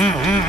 Mm-hmm.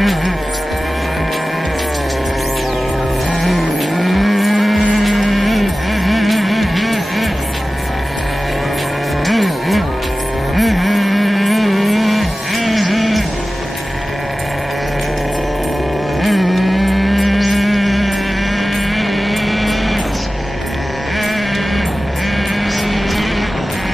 Mm-hmm.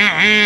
Mm-hmm.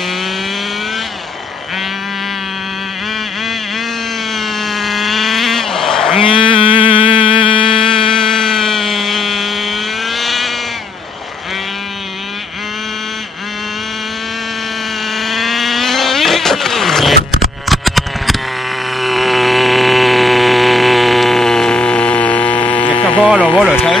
Los bolos, ¿sabes?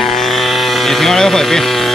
Y encima lo dejo de pie.